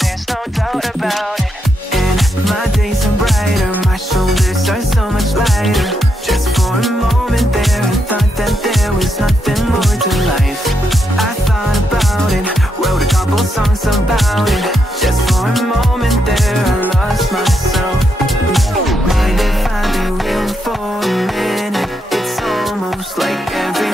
there's no doubt about it. And my days are brighter, my shoulders are so much lighter. Just for a moment there, I thought that there was nothing more to life. I thought about it, wrote a couple songs about it.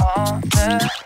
all the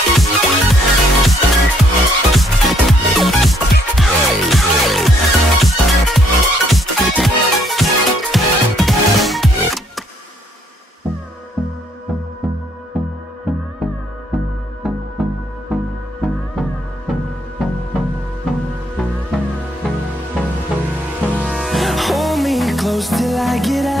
close till I get out.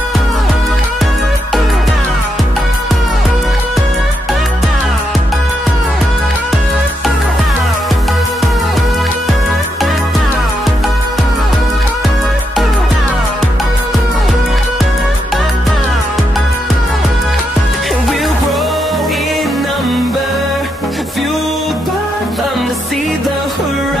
see the horizon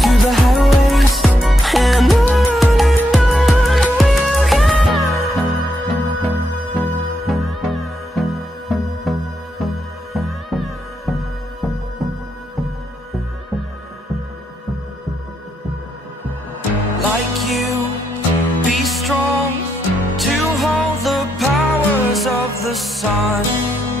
sun.